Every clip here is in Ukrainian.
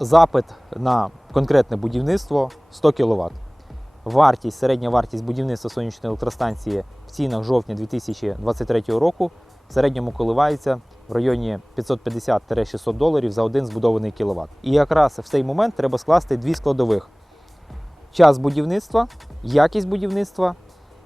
Запит на конкретне будівництво 100 кВт. Вартість, середня вартість будівництва сонячної електростанції в цінах жовтня 2023 року в середньому коливається в районі 550-600 доларів за один збудований кіловат. І якраз в цей момент треба скласти дві складових: час будівництва, якість будівництва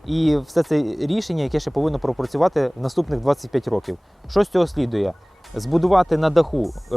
і все це рішення, яке ще повинно пропрацювати в наступних 25 років. Що з цього слідує? Збудувати на даху е,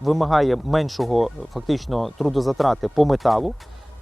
вимагає меншого фактично трудозатрати по металу,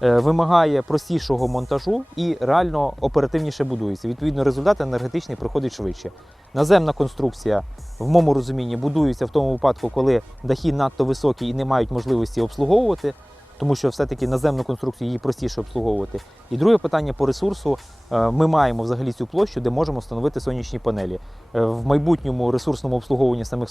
е, вимагає простішого монтажу і реально оперативніше будується. Відповідно, результат енергетичний приходить швидше. Наземна конструкція, в моєму розумінні, будується в тому випадку, коли дахи надто високі і не мають можливості обслуговувати, тому що все-таки наземну конструкцію її простіше обслуговувати. І друге питання по ресурсу. Е, Ми маємо взагалі цю площу, де можемо встановити сонячні панелі. Е, В майбутньому ресурсному обслуговуванні самих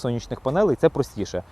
сонячних панелей це простіше.